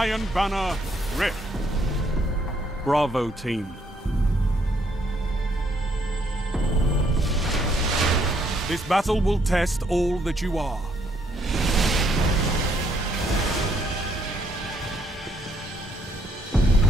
Iron Banner Rift. Bravo team. This battle will test all that you are.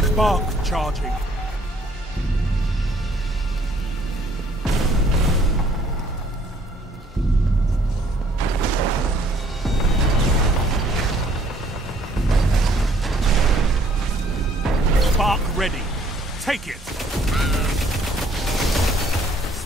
Spark charging.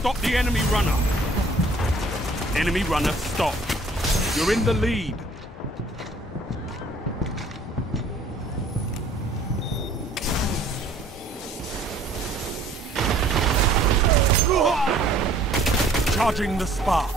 Stop the enemy runner. Enemy runner, stop. You're in the lead. Charging the spark.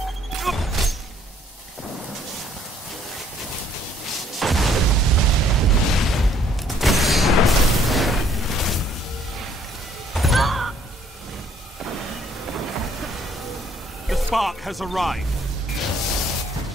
Spark has arrived.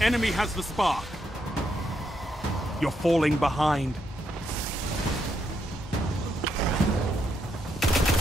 Enemy has the spark. You're falling behind.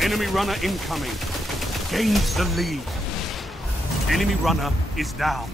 Enemy runner incoming. Gains the lead. Enemy runner is down.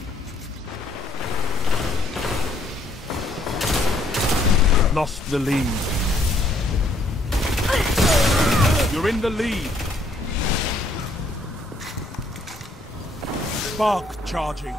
Lost the lead. You're in the lead. Spark charging.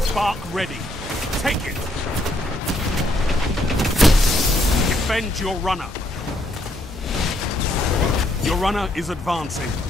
Spark ready. Take it. Defend your runner. Your runner is advancing.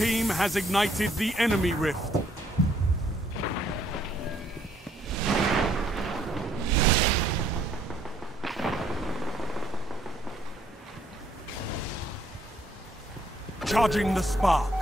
Team has ignited the enemy rift. Charging the spark.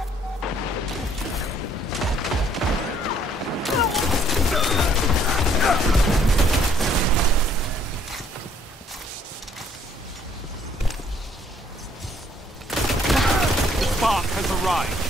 The spark has arrived.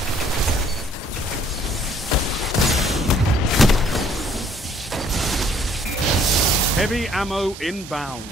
Heavy ammo inbound.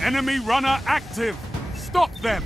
Enemy runner active. Stop them.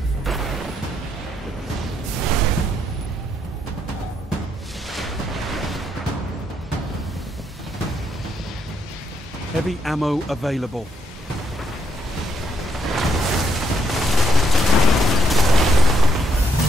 Heavy ammo available.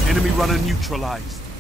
Enemy runner neutralized.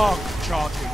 Spark charging.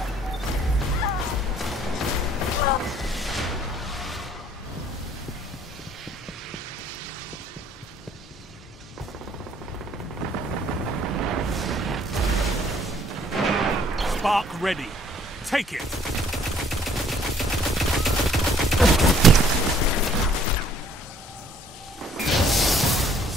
Spark ready. Take it.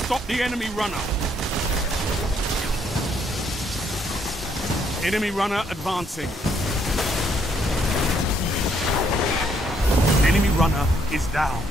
Stop the enemy runner. Enemy runner advancing. Enemy runner is down.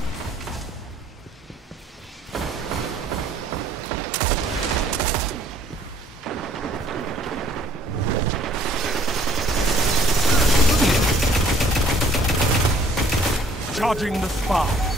Charging the spark.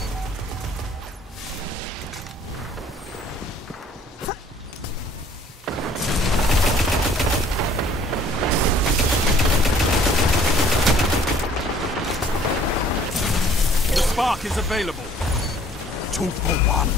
spark is available. Two for one.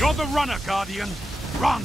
You're the runner, Guardian. Run!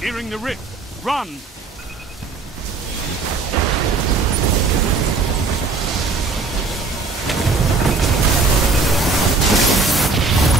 Hearing the rift. Run!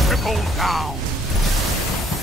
Triple down!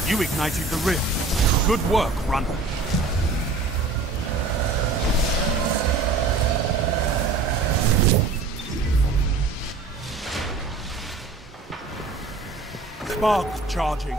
You ignited the rift. Good work, runner. Spark charging.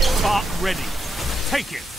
Spark ready. Take it.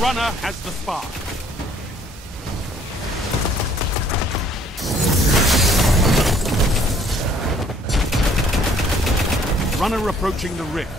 Runner has the spark. Runner approaching the rift.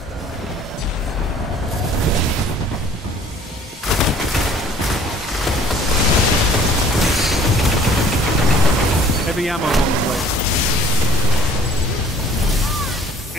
Heavy ammo on the way.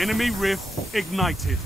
Enemy rift ignited.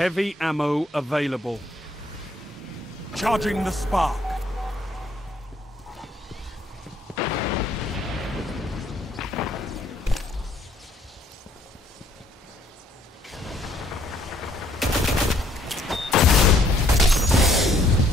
Heavy ammo available. Charging the spark.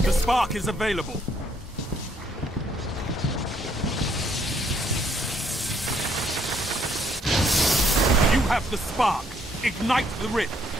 The spark is available. You have the spark. Ignite the rift.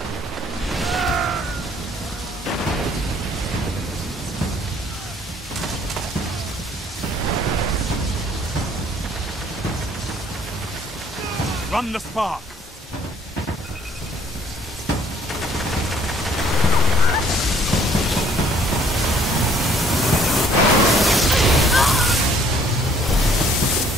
Run the spark.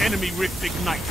Enemy rift ignited.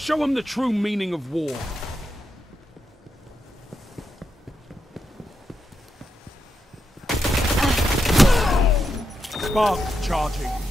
Show them the true meaning of war. Spark charging.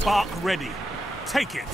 Spark ready. Take it.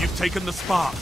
You've taken the spark.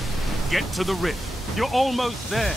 Get to the rift. You're almost there.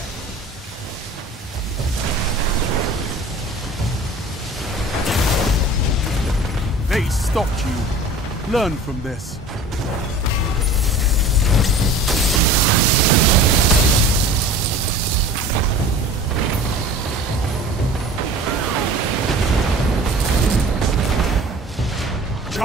They stopped you. Learn from this.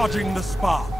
Charging the spark.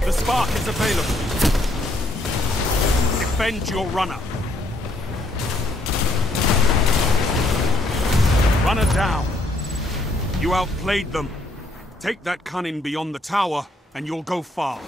The spark is available. Defend your runner. Runner down. You outplayed them. Take that cunning beyond the tower, and you'll go far.